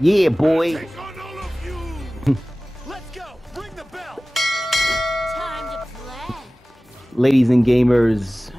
Yeah, boy. Take on all of you. Let's go. Ring the bell. Time to play. Ladies and gamers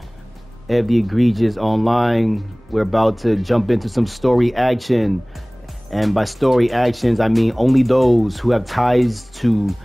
of the egregious online, we're about to jump into some story action. And by story actions, I mean only those who have ties to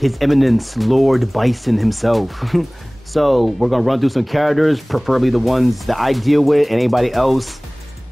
His Eminence Lord Bison himself. so we're gonna run through some characters, preferably the ones that I deal with, and anybody else.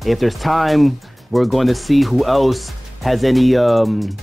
If there's time, we're going to see who else has any um,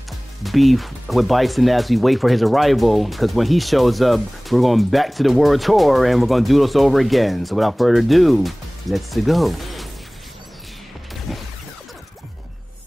beef with Bison as we wait for his arrival. Because when he shows up, we're going back to the world tour and we're going to do this over again. So without further ado, let's go.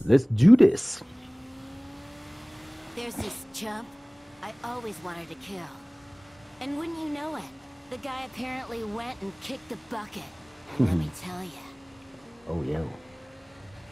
Let's do this. There's this chump I always wanted to kill. And wouldn't you know it, the guy apparently went and kicked the bucket. Let me tell you, Oh yeah.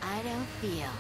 I don't feel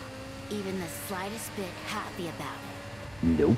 even the slightest bit happy about it. Nope.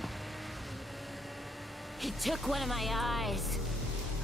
He took one of my eyes.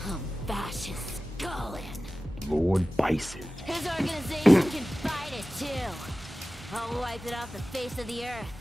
I'll bash his skull in. Lord Bison. His organization can fight it too. I'll wipe it off the face of the earth.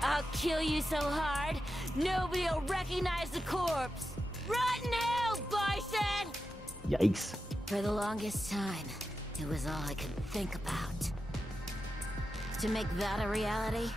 I'll kill you so hard, nobody'll recognize the corpse. Right now, Bison! Yikes. For the longest time, it was all I could think about. To make that a reality,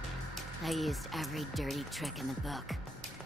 I used every dirty trick in the book.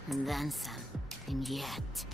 And then some. And yet...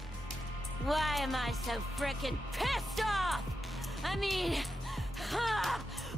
Why am I so frickin' pissed off? I mean...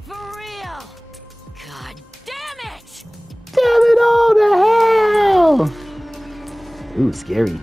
For real! God damn it! Damn it all to hell! Ooh, scary.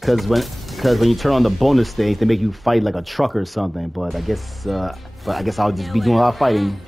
Cause when, cause when you turn on the bonus stage, they make you fight like a truck or something. But I guess, uh, but I guess I'll just be doing a lot of fighting.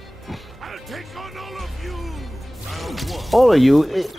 All of you. It,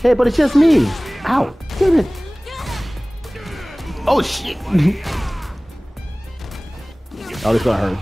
hey, but it's just me. Ow! Damn it! Oh shit! oh, this gonna hurt.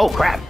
Oh crap!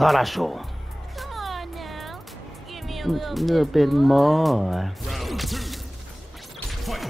Хорошо. Come on now. Give me a A little little bit more. Round two. Fight.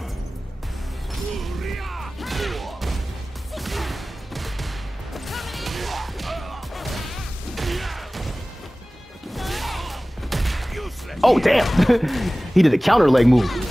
Useless. Oh damn! he did a counter leg move.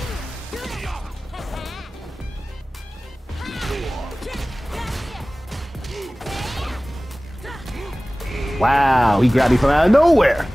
Wow, he grabbed me from out of nowhere.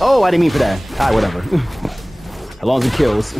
Oh, I didn't mean for that. Alright, whatever. as long as it kills.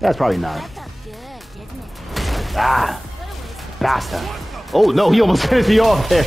That's probably not. Ah, basta. Oh no, he almost finished me off there.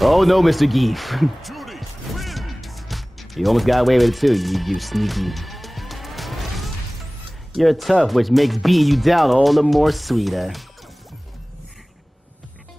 oh no, Mr. Geef. You almost got away with it too, you, you sneaky. You're tough, which makes beating you down all the more sweeter.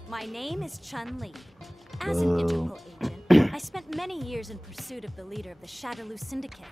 My name is Chun Li. As an Whoa. Interpol agent, I spent many years in pursuit of the leader of the Shadaloo Syndicate,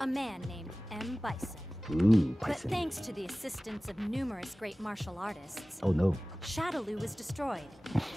a man named M. Bison. Ooh, But thanks to the assistance of numerous great martial artists, Oh no. Shadaloo was destroyed,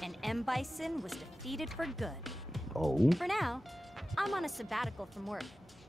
and M. Bison was defeated for good. Oh. For now, I'm on a sabbatical from work.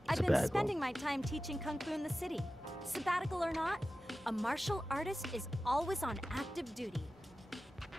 I've been spending my time teaching Kung Fu in the city. Sabbatical or not, a martial artist is always on active duty.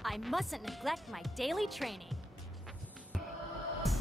I mustn't neglect my daily training.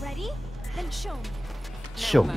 Ready? Then show me. Show me.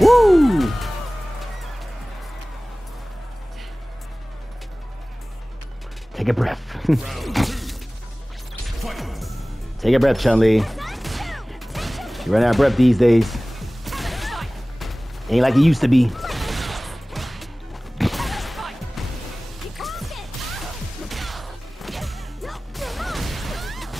Woo! Take a breath. Take a breath, Chun-Li. You run out of breath these days. Ain't like it used to be.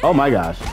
Oh my gosh.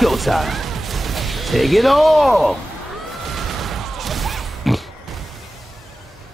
Go time. Take it all.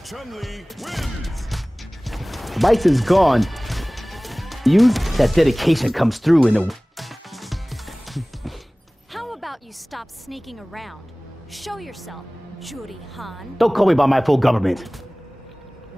Chun-Li wins! Bison's gone. Use that dedication comes through in the. How about you stop sneaking around? Show yourself, Juri Han. Don't call me by my full government.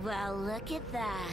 Well, look at that.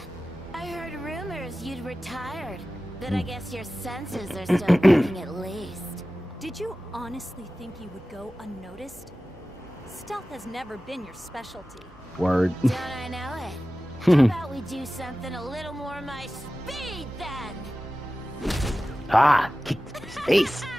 I heard rumors you'd retired, but I hmm. guess your senses are still working at least. Did you honestly think you would go unnoticed? Stealth has never been your specialty. Word. Don't I know it? How about we do something a little more my speed then? ah, kick his face.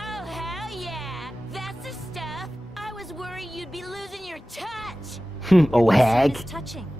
Oh, hell yeah! That's the stuff! I was worried you'd be losing your touch! oh, Sun hag. touching.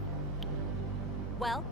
Well,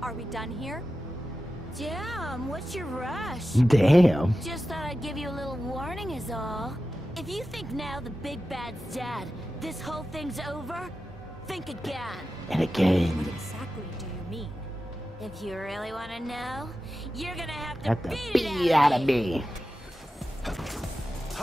are we done here? Damn, what's your rush? Damn. Just thought I'd give you a little warning is all. If you think now the big bad's dead, this whole thing's over, think again. And What again. exactly do you mean? If you really want to know, you're gonna have to Have to beat, beat it out of eh? me.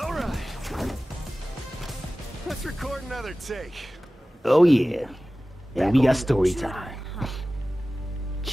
All right. Let's record another take. Oh, yeah. And we got story time.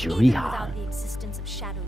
Without the existence of Shadaloo,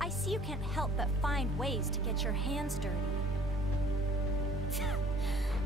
I see you can't help but find ways to get your hands dirty.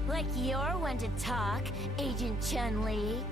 Like you're one to talk, Agent Chun-Li.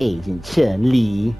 Agent Chun Li.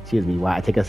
Excuse me, why I take a,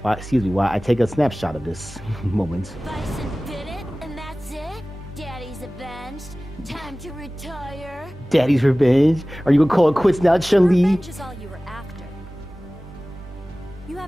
why, excuse me, why I take a snapshot of this moment. Bison bit it, and that's it? Daddy's avenged. Time to retire. Daddy's revenge. Are you gonna call it quits now, Chun Li?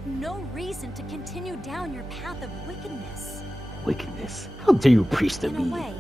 No reason to continue down your path of wickedness. Wickedness. How dare you preach to In me? way,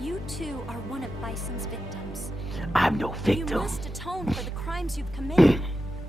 you too are one of Bison's victims. I'm no victim. You victim. must atone for the crimes you've committed.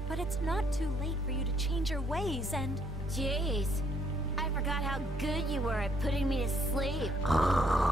but it's not too late for you to change your ways and Jeez. I forgot how good you were at putting me to sleep.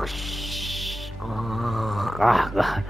Shh. Ah,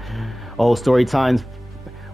Old story time.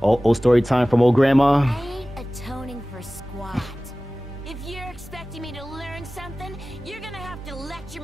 Old, old story time from old grandma.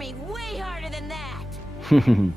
Me way harder than that.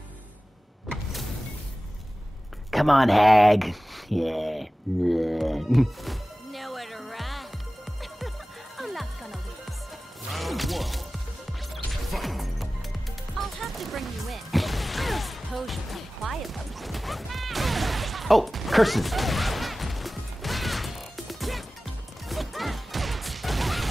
Come on, hag. Yeah. yeah. Nowhere to run.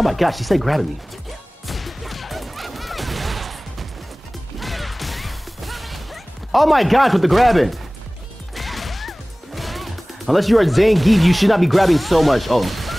Oh my gosh, she said grabbing me. Oh my gosh, with the grabbing. Unless you're a Zangief, you should not be grabbing so much. Oh.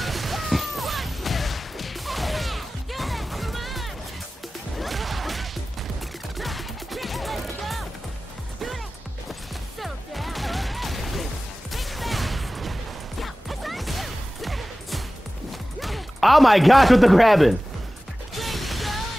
Oh my gosh, with the grabbing.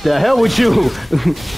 The hell with you.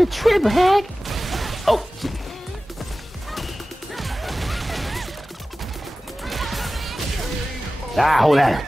To trip, hag. Oh. Ah, hold that.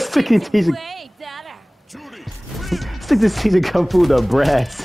Stick to teaching, Way better. Judy, to teaching kung fu to brats.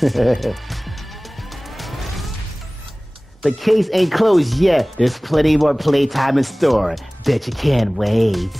the case ain't closed yet. There's plenty more playtime in store. Bet you can't wait.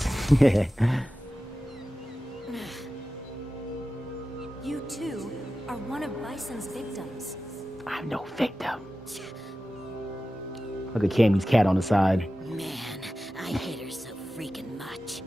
Look at Cammy's cat on the side. Man, I hate her so freaking much.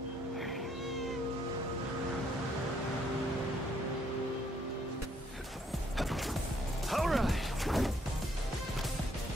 all right.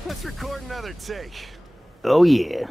Let's record another take. Oh yeah.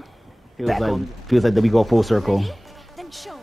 Feels Back like on- feels like that we go full circle. Then show me.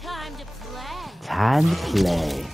Time to play. Time to play.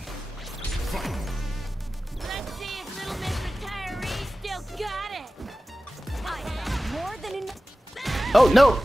Oh no!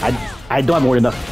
I I don't have more than enough.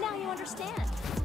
Now you understand.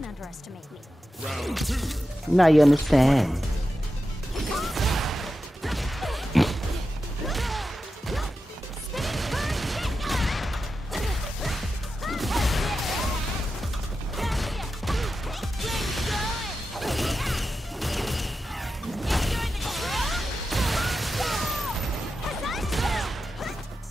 Don't underestimate me. Round two. Now you understand.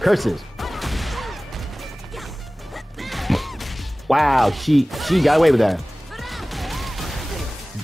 Curses. Wow, she she got away with that.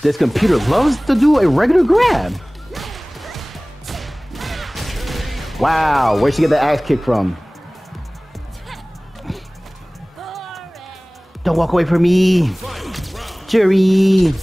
This computer loves to do a regular grab. Wow, where'd she get the axe kick from? Don't walk away from me. Juri.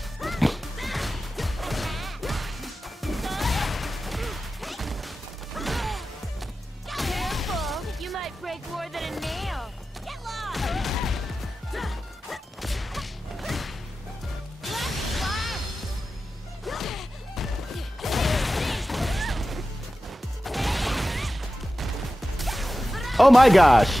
My gosh.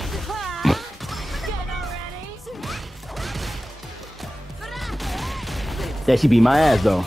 That she beat my ass though.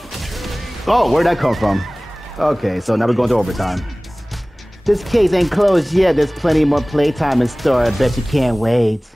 Oh, where'd that come from? Okay, so now we're going to overtime. This case ain't closed yet. There's plenty more playtime in store. I bet you can't wait.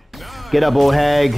Get up, old hag.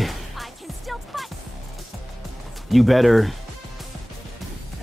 You better.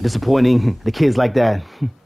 Disappointing the kids like that.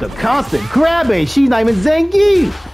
The constant grabbing. She's not even Zangief.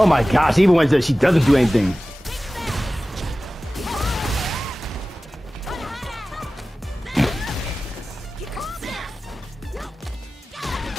Oh my gosh, even when she doesn't do anything.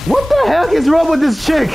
What the heck is wrong with this chick?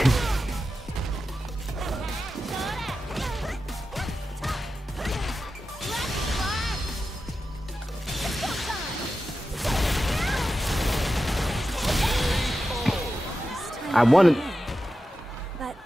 I wanted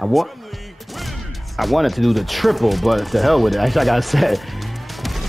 I want. I wanted to do the triple, but to hell with it. Actually, I gotta say.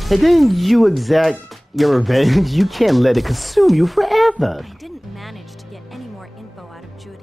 Hey, didn't you exact your revenge? You can't let it consume you forever. I didn't manage to get any more info out of Juri.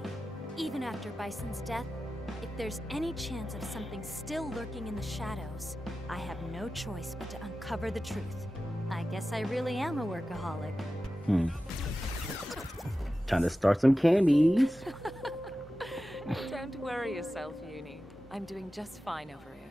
Even after Bison's death, if there's any chance of something still lurking in the shadows, I have no choice but to uncover the truth. I guess I really am a workaholic. Hmm. Trying to start some camis. Don't worry yourself, Juni. I'm doing just fine over here.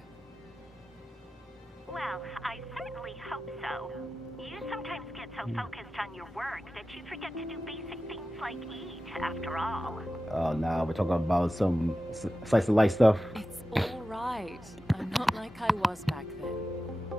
Well, I certainly hope so. You sometimes get so hmm. focused on your work that you forget to do basic things like eat, after all. Uh, oh, now we're talking about some slice of life stuff. It's all right. I'm not like I was back then.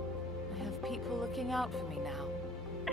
I have people looking out for me now.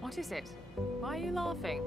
What is it? Why are you laughing?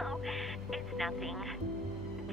Oh, it's nothing.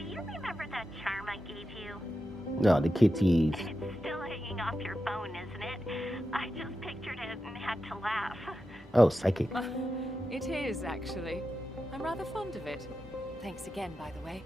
Do you remember that charm I gave you? No, the kitties. It's still hanging off your phone, isn't it? I just pictured it and had to laugh. Oh, psychic. Uh, it is, actually. I'm rather fond of it. Thanks again, by the way.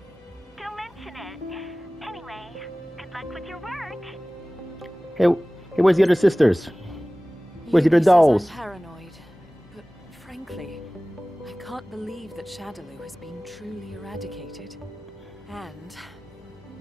Don't mention it. Anyway, good luck with your work. Hey, hey, where's the other sisters? Where's the other says dolls? I'm paranoid, but frankly, I can't believe that Shadaloo has been truly eradicated. And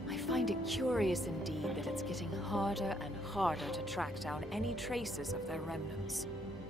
I find it curious indeed that it's getting harder and harder to track down any traces of their remnants.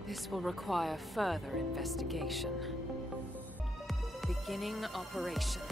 This will require further investigation. Beginning operation.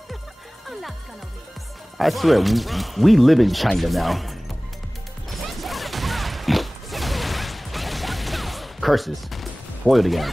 I'm not gonna lose. I swear, we, we live in China now. Curses. Foiled again.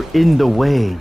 You're in the way.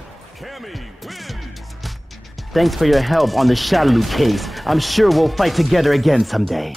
Thanks for your help on the Shadaloo case. I'm sure we'll fight together again someday.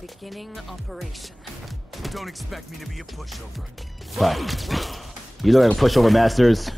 Beginning operation. Don't expect me to be a pushover. But you look like a pushover, Masters.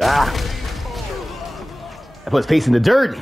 Ah! I put his face in the dirt.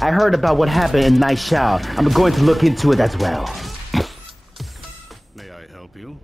I heard about what happened in Nayshall. I'm going to look into it as well. May I help you?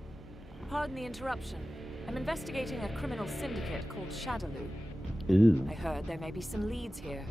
Pardon the interruption. I'm investigating a criminal syndicate called Shadaloo. Ooh. I heard there may be some leads here.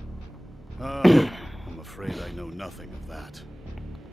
Ah, I'm afraid I know nothing of that.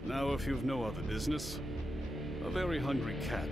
Now, if you've no other business, a very hungry cat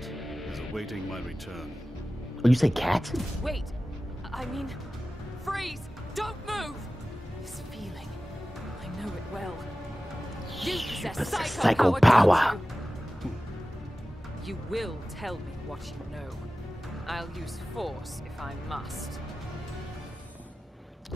is awaiting my return. Oh, you say cat? Wait, I mean, freeze! Don't move! This feeling, I know it well. You possess possess psycho, psycho power. power. You You will tell me what you know. I'll use force if I must.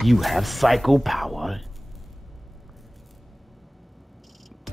You have psycho power.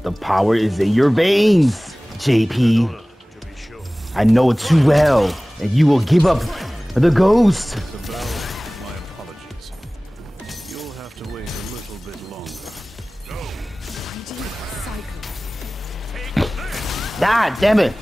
The power is in your veins, JP. To be sure. I know it too well, and you will give up the ghost. Ah, damn it!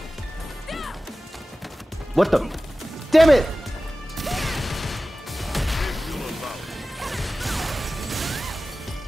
What the? Damn it!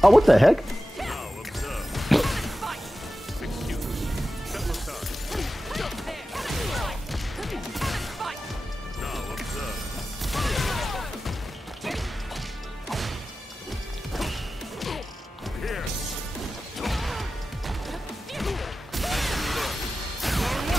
Oh, what the heck?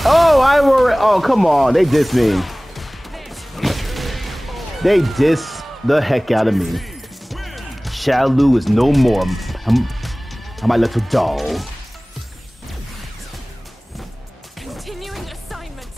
Oh, I were. Oh, come on. They diss me. They diss the heck out of me. Shadaloo is no more. I'm, I'm my little doll. Continuing assignment.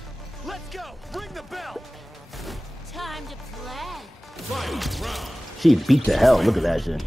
Let's go. Ring the bell. Time to play. She beat the hell. Look at that shit.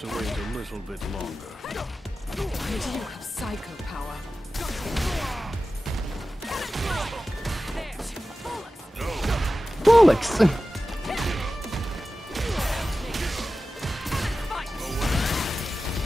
To wait a little bit longer. You have psycho power.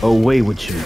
Away with you.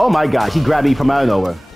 Oh my gosh, he grabbed me from out of nowhere.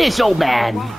Finish, old man.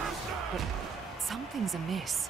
Something's amiss.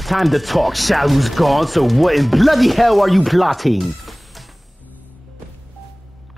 Time to talk. Shadaloo's gone, so what in bloody hell are you plotting?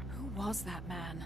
Who was that man?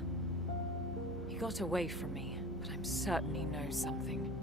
He got away from me, but I'm certain he knows something.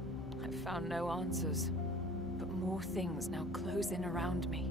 I've found no answers, but more things now close in around me.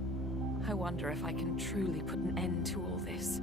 I wonder if I can truly put an end to all this.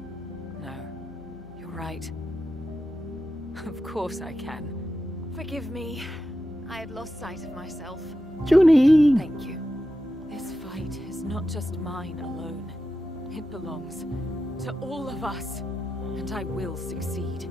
No, you're right. Of course I can. Forgive me. I had lost sight of myself. Juni. Thank you. This fight is not just mine alone. It belongs to all of us. And I will succeed.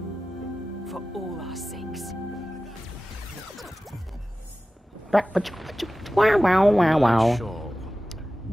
For all our sakes. Wow, wow, wow, wow. Shaw,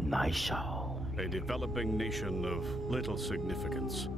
Nayshall. a developing nation of little significance,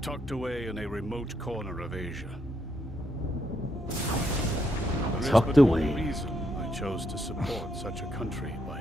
tucked away in a remote corner of Asia. There is Tucked but away. one reason I chose to support such a country by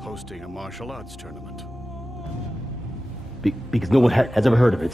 hosting a martial arts tournament. Be- because no one ha- has ever heard of it.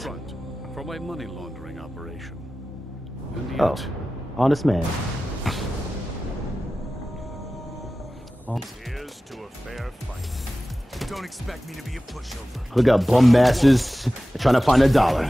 For my money laundering operation. And yet, Oh, honest man. here's to a fair fight. Don't expect me to be a pushover. We got bum masters trying to find a dollar.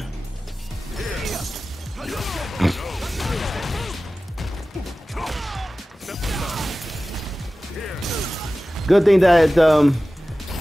Good thing that um,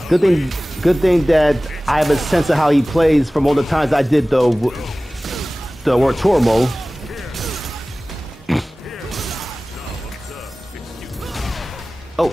good thing, good thing that I have a sense of how he plays from all the times I did the the War Tormo. Oh,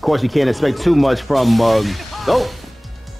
Of course, you can't expect too much from, um, oh,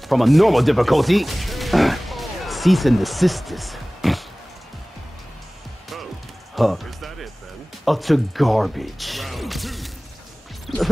from a normal difficulty. Cease and desist this. Huh. Is that it then? Utter garbage. Look,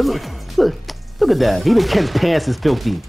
look, at that. Even Ken's pants is filthy.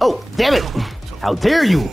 Oh, damn it. How dare you?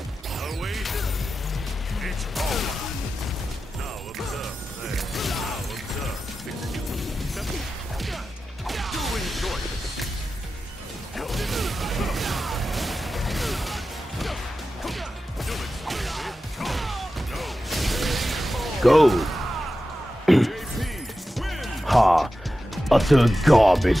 Utter garbage.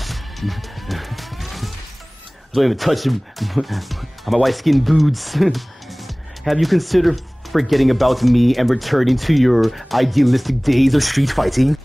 Don't even touch my white skin boots. Have you considered forgetting about me and returning to your idealistic days of street fighting?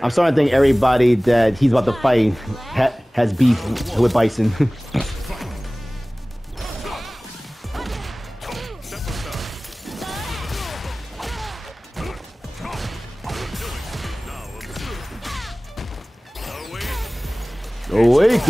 I'm starting to think everybody that he's about to fight ha- has beef with Bison.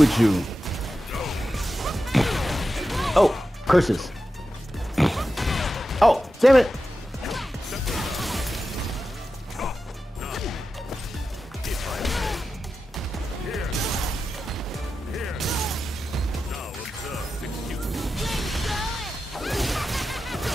with you. Oh, curses. Oh, damn it.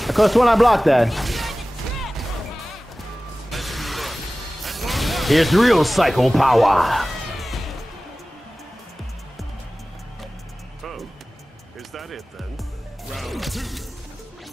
I have sworn I blocked that. Here's real psycho power.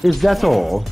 Is that all?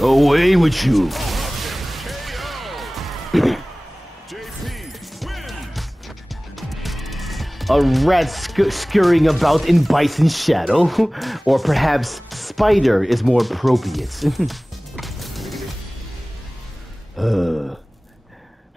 Away with you. A rat sc- scurrying about in Bison's shadow, or perhaps spider is more appropriate.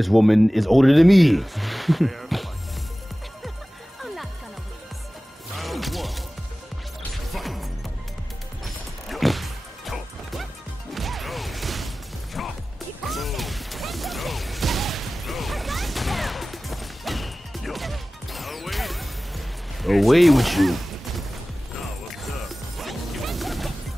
this woman is older than me.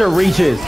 Cursor reaches.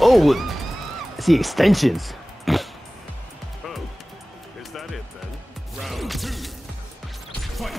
Oh, I see extensions. Oh, is that it then? Round two. Fight.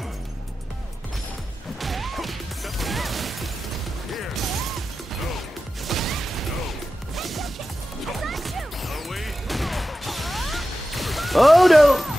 Oh no!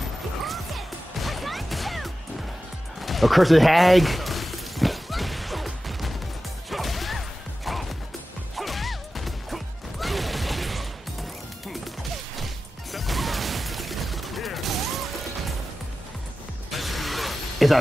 A cursed hag.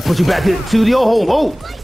Put you back to to the old home. Oh!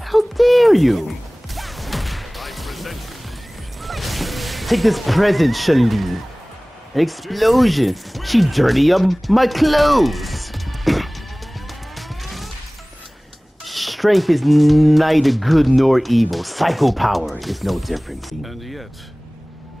How dare you! Take this present, Shali. An explosion. She dirty up my clothes. Strength is neither good nor evil. Psycho power is no different. And yet,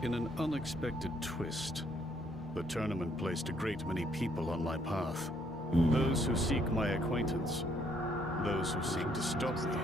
in an unexpected twist, the tournament placed a great many people on my path. Hmm. Those who seek my acquaintance, those who seek to stop me,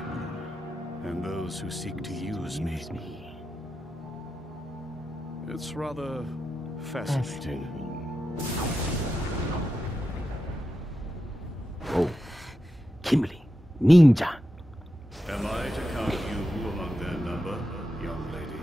and those who seek to use me. It's rather fascinating. Oh, Kimberly, ninja. Am I to count you among their number, young lady?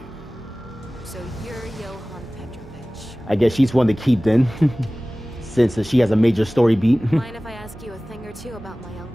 So you're Johann Petrovich. I guess she's one to keep then, since she has a major story beat. Mind if I ask you a thing or two about my uncle?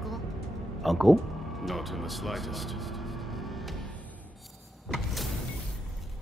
Uncle? Not in the slightest.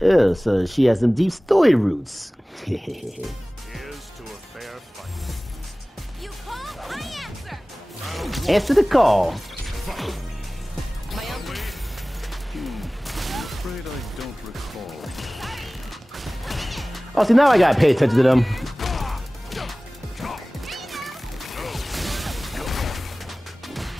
Yeah, uh, so she has some deep story roots. Here's to a fair fight. You call, I answer. Answer the call. My uncle. Afraid I don't recall. Oh, see, now I gotta pay attention to them.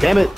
Damn it.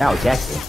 Al Jackson.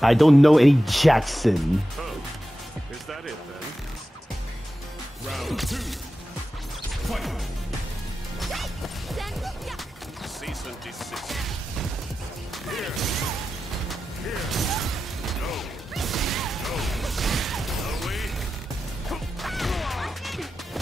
I don't know any Jackson.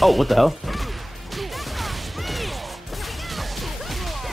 Oh, what the hell?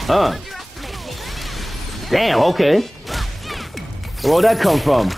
Huh. Damn, okay. Where'd that come from?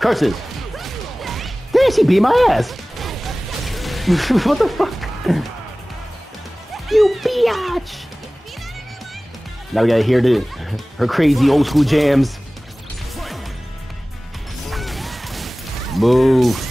Curses. Damn, she beat my ass. what the fuck? You biatch. Now we gotta hear the her crazy old school jams. Move.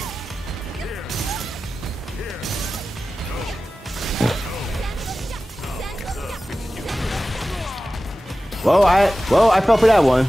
Well, I well I fell for that one.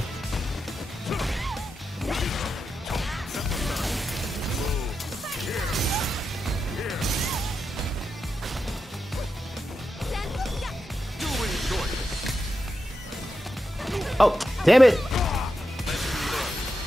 Damn it!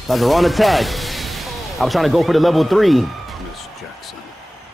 That was the wrong attack. I was trying to go for the level three. Miss Jackson.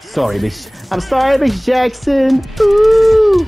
Sorry, Miss. I'm sorry, Miss Jackson. Ooh.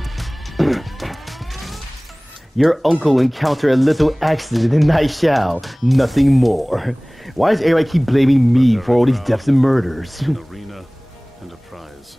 Your uncle encountered a little accident in Night Nayshall. Nothing more. Why does everybody keep blaming me for all these deaths and murders? An arena and a prize.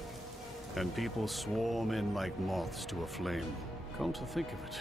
And people swarm in like moths to a flame. Come to think of it,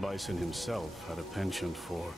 Bison himself had a penchant for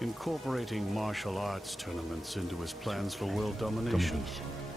incorporating martial arts tournaments into his plans for world domination.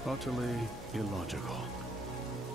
Utterly illogical.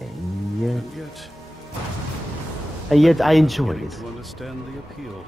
and yet, And yet, and yet I enjoy it. to understand the appeal.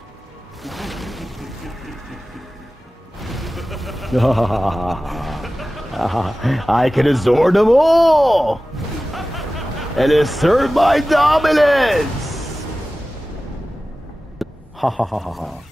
I can absorb them all and assert my dominance. Ha ha ha ha ha.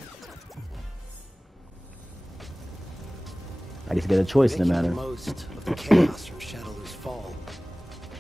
I guess you get a choice in the matter. the most of the chaos from Shadaloo's fall,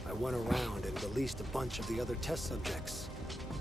I went around and released a bunch of the other test subjects,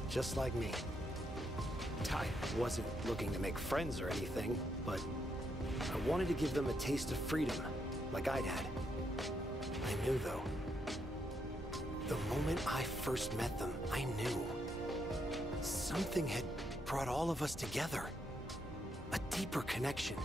just like me. I wasn't looking to make friends or anything, but I wanted to give them a taste of freedom, like I'd had. I knew, though. The moment I first met them, I knew. Something had brought all of us together. A deeper connection.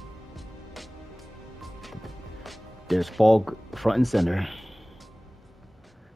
There's Fog front and center.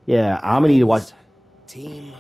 Yeah, I'm gonna need to watch. Team,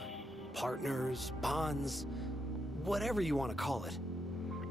partners, bonds, whatever you want to call it.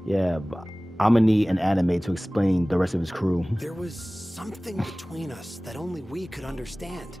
Yeah, but I'm gonna need an anime to explain the rest of his crew. There was something between us that only we could understand.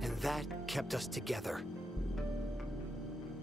And that kept us together.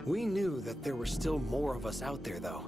We knew that there were still more of us out there, though.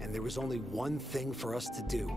And there was only one thing for us to do.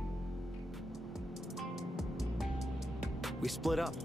We split up,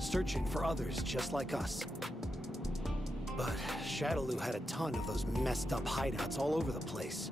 searching for others just like us. But Shadaloo had a ton of those messed up hideouts all over the place.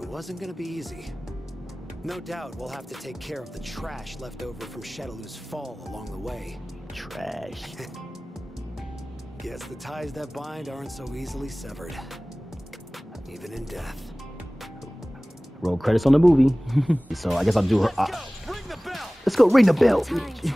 It wasn't gonna be easy. No doubt we'll have to take care of the trash left over from Shadaloo's fall along the way. Trash. Guess the ties that bind aren't so easily severed. Even in death. Roll credits on the movie. so I guess I'll do her. Uh, Go! Ring the bell! let's go ring the bell. Time to erase you.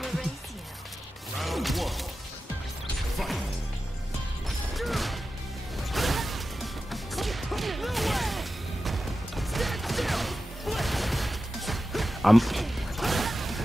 I'm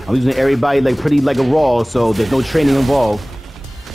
I'm using everybody like pretty like a raw, so there's no training involved.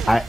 I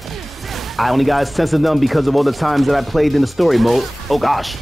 I only got a sense of them because of all the times that I played in the story mode. Oh gosh.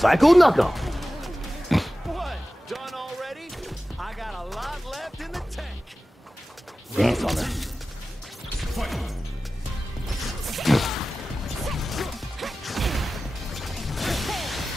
Psycho Knuckle. What? Done already? I got a lot left in the tank. Dance on her.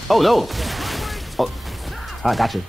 Oh no! Oh, I got you.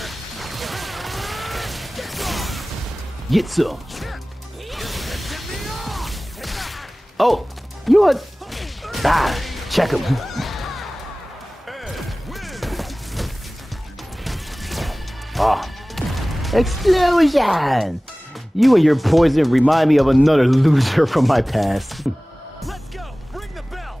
You and your poison remind me of another loser from my past. Let's go! Ring the bell!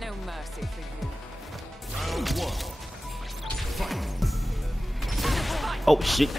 No mercy for you. oh shit!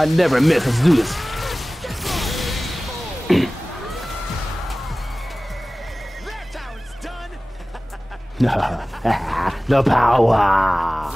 I never miss. Let's do this. The power.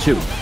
Shoot.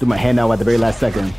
Do my hand out at the very last second.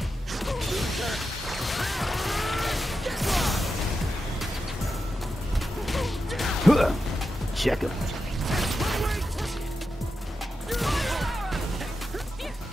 Check him.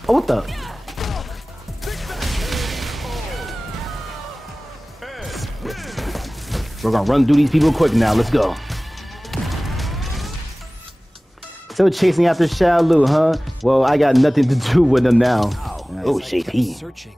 Oh, what the? We're gonna run through these people quick now. Let's go. So chasing after Shalu, huh? Well, I got nothing to do with them now. Oh, As I JP. Searching.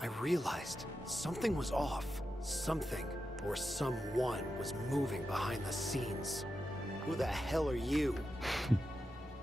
I realized something was off. Something or someone was moving behind the scenes. Who the hell are you?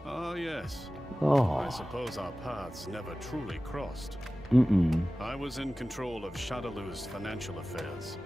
Ah, yes. Oh. I Oh, suppose our paths never truly crossed. mm-mm. I was in control of Shadaloo's financial affairs.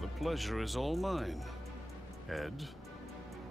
The pleasure is all mine. Ed,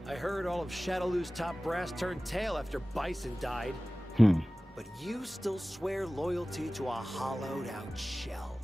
I heard all of Shadaloo's top brass turned tail after Bison died. Hmm. But you still swear loyalty to a hollowed out shell.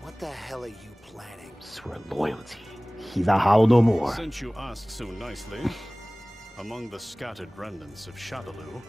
What the hell are you planning? Swear loyalty. He's not hollow no more. since you asked so nicely, among the scattered remnants of Shadaloo,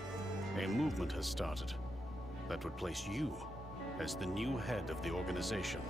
a movement has started that would place you as the new head of the organization.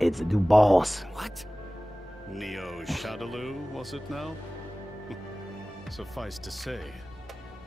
It's a new boss. What? Neo Shadaloo, was it now? Suffice to say,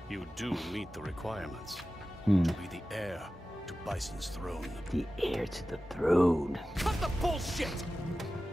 you do meet the requirements Hmm. to be the heir to Bison's throne. The heir to the throne. Cut the bullshit!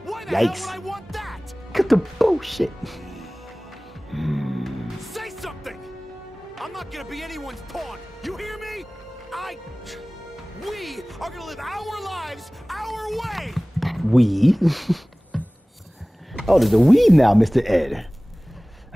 Why the Yikes. hell would I want that? Cut the bullshit. Say something! I'm not gonna be anyone's pawn. You hear me? I. We are gonna live our lives our way! We. oh, there's a we now, Mr. Ed.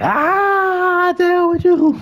Ah, the hell with you.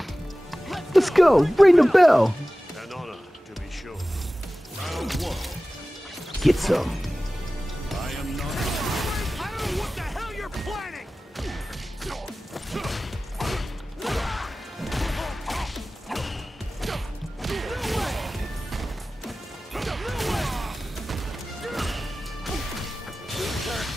Let's go. Ring the bell. An honor, to be sure. Round one. Get some.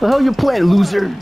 The hell you playing, loser?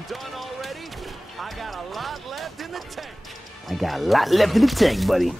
I got a lot left in the tank. I got a lot left in the tank, buddy.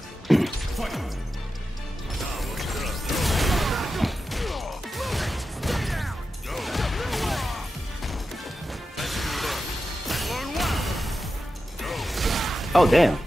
Oh, damn.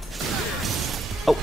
Oh.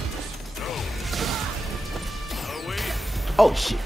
Oh, shit.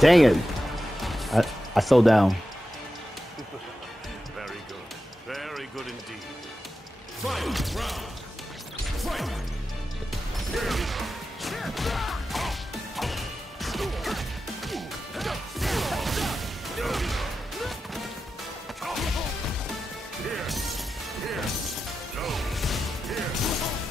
Dang it. I, I sold down.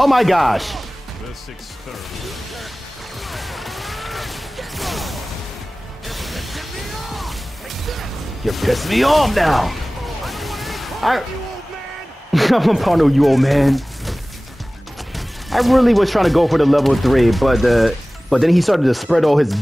Oh my gosh. You're pissing me off now. I, I'm a partner with you, old man. I really was trying to go for the level three, but uh, but then he started to spread all his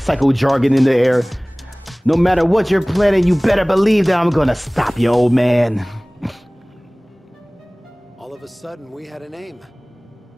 psycho jargon in the air. No matter what you're planning, you better believe that I'm gonna stop you, old man. All of a sudden, we had a name.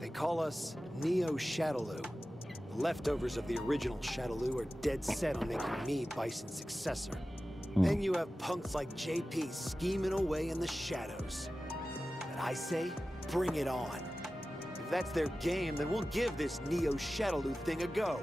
They call us Neo Shadaloo. The leftovers of the original Shadaloo are dead set on making me Bison's successor. Hmm. Then you have punks like JP scheming away in the shadows. But I say, bring it on. If that's their game, then we'll give this Neo Shadaloo thing a go.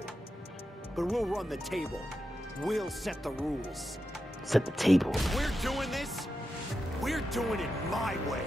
But we'll run the table. We'll set the rules. Set the table. We're doing this. We're doing it my way.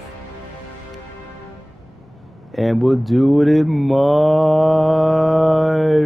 And we'll do it in my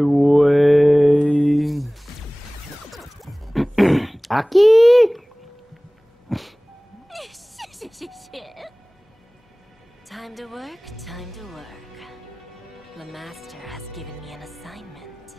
way. A.K.I.! Time to work, time to work. The Master has given me an assignment.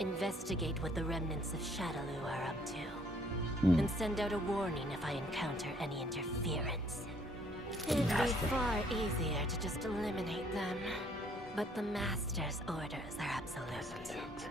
Investigate what the remnants of Shadaloo are up to. Hmm. And send out a warning if I encounter any interference. It'd be far easier to just eliminate them. But the Master's orders are absolute.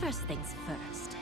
First things first.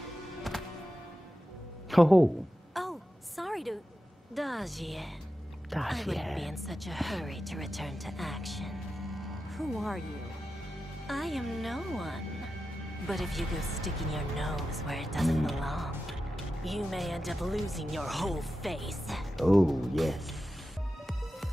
Oh, Oh, sorry to... Dajie. I wouldn't be in such a hurry to return to action. Who are you? I am no one. But if you go sticking your nose where it doesn't belong, you may end up losing your whole face. oh yes.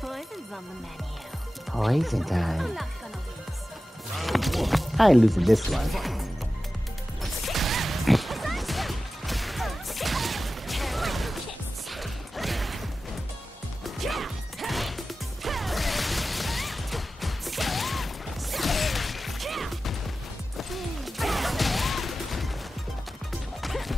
Poison's on the menu. Poison time. I ain't losing this one.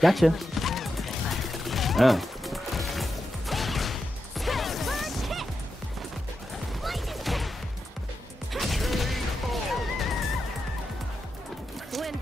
Gotcha. When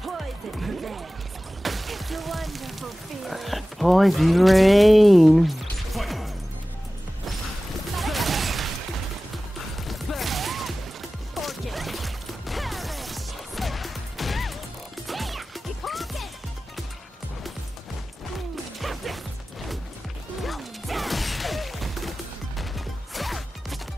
poison prevails, it's a wonderful feeling. Poison rain.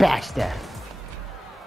Bash that.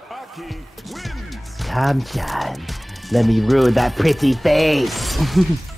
A.K.I. wins. Come, John. Let me ruin that pretty face.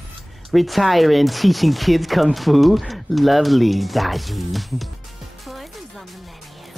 Retiring, teaching kids kung fu. Lovely, Daji. Poison's on the menu.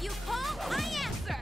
You call, I answer!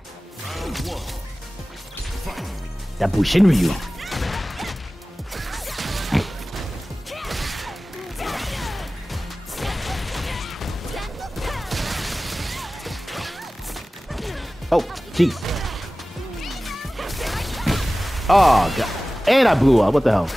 That Bushin Ryu. Oh, Oh, God. And I blew up. What the hell?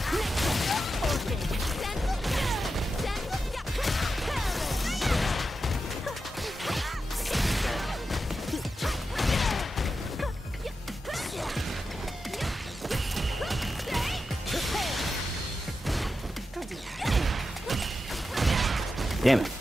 Damn it.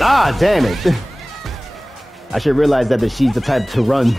Ah, damn it. I should realize that the she's the type to run.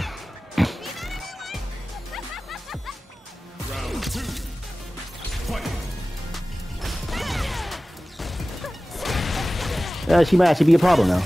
Uh, she might actually be a problem now.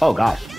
Oh gosh.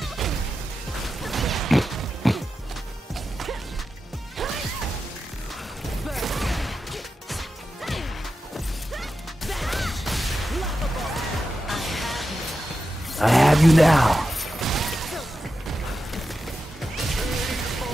Have you now.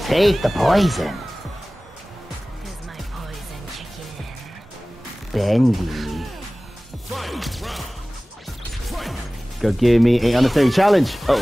Take the poison, Is my poison kicking in? Bendy. Go give me a unnecessary challenge. Oh.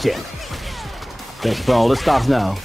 Shit. Guess put all the stops now.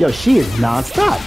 Yo, she is non-stop.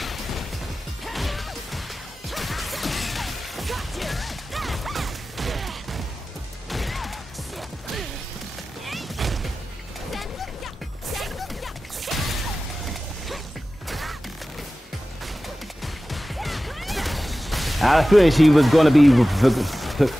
I feel she was going to be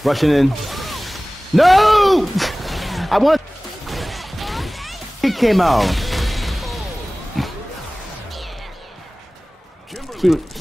rushing in. No! I want... It came out.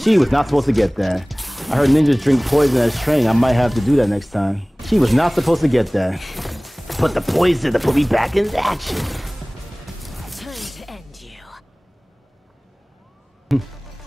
She, she was not supposed to get that. I heard ninjas drink poison as training. I might have to do that next time. She was not supposed to get that. Put the poison to put me back in action. Time to end you.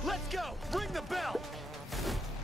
Let's go! Ring the bell!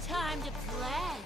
Time to play.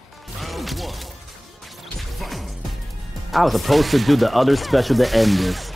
I was supposed to do the other special to end this.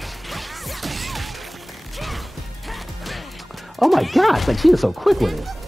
Oh my gosh, like she is so quick with it.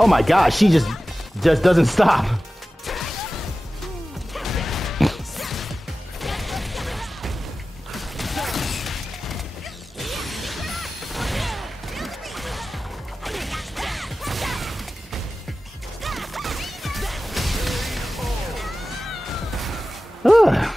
Oh my gosh, she just just doesn't stop. Ugh.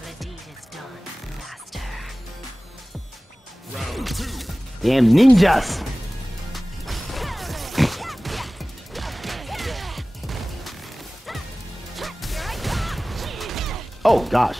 The deed is done, Master. Damn ninjas! Oh gosh.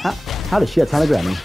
How, how did she have time to grab me?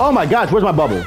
Oh my gosh, where's my bubble?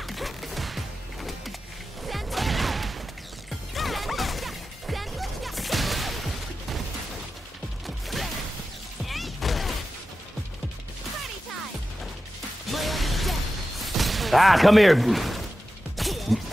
Ah, come here.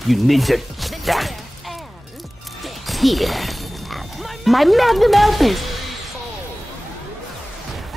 You ninja. Ah. Here. My magnum opus.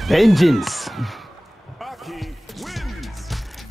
Vengeance.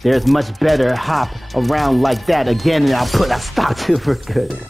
There's much better hop around like that again and I'll put a stop to it for good.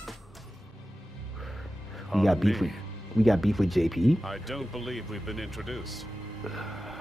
We got beef with we got beef with JP. I don't believe we've been introduced.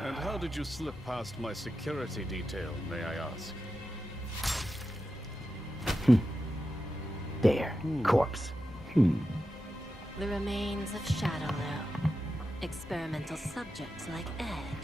And how did you slip past my security detail, may I ask? There. Corpse. Hmm. The remains of Shadaloo. Experimental subjects like Ed.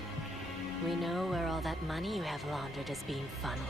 We know where all that money you have laundered is being funneled.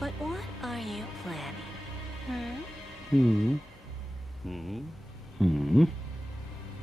But what are you planning? Hmm? Hmm. Hmm? Hmm.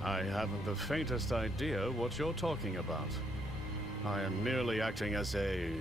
I haven't the faintest idea what you're talking about. I am merely acting as a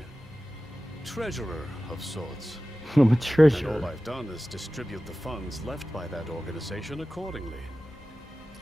treasurer of sorts. I'm a And all. I've done is distribute the funds left by that organization accordingly.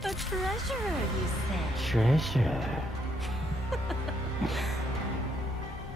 A treasurer, you say? Treasure.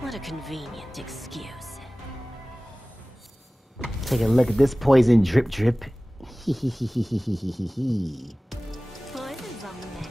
What a convenient excuse. Take a look at this poison drip drip. Poison's on the menu.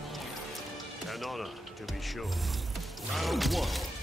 An honor, to be sure. Round one.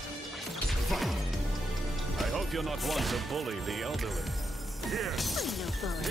Hope you're not one to bully the elderly. I'm no bully,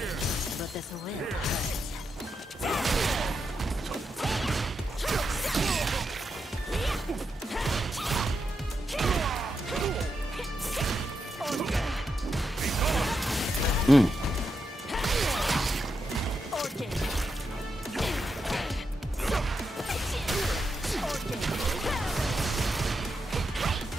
but this will hurt.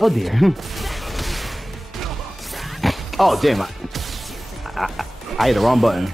Oh dear. oh damn! I, I, I hit the wrong button.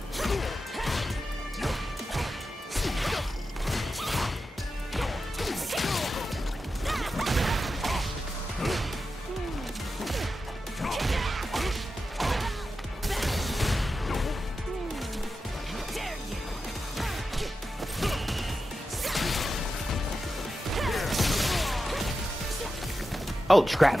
Oh, scrap.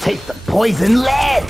Take the poison lead!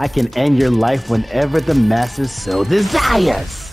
I can end your life whenever the masses so desires.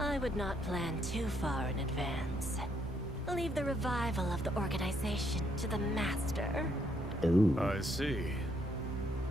I would not plan too far in advance. Leave the revival of the organization to the master. Ooh. I see.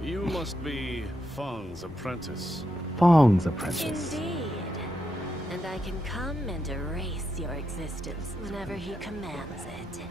You must be Fang's apprentice. Fang's apprentice. Indeed. And I can come and erase your existence whenever he commands it.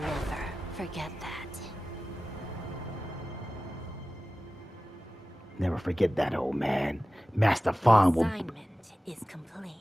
Never forget that. Never forget that, old man. Master Fang will. Assignment is complete.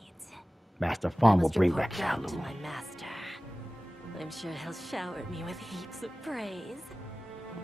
Master Fang will bring back back Shalu. to my master. I'm sure he'll shower me with heaps of praise.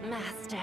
Master,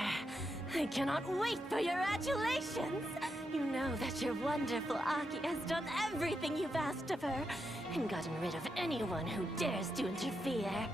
I cannot wait for your adulations. You know that your wonderful A.K.I. has done everything you've asked of her, and gotten rid of anyone who dares to interfere.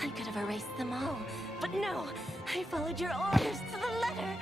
I could have erased them all, but no, I followed your orders to the letter.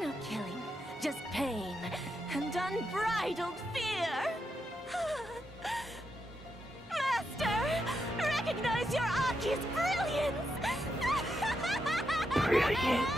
No killing, just pain and unbridled fear. Master, recognize your A.K.I.'s brilliance!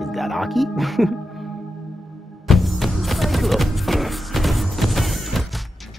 Is that A.K.I.?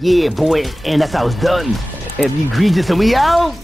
yeah, boy, and that's how it's done. If you egregious and we out.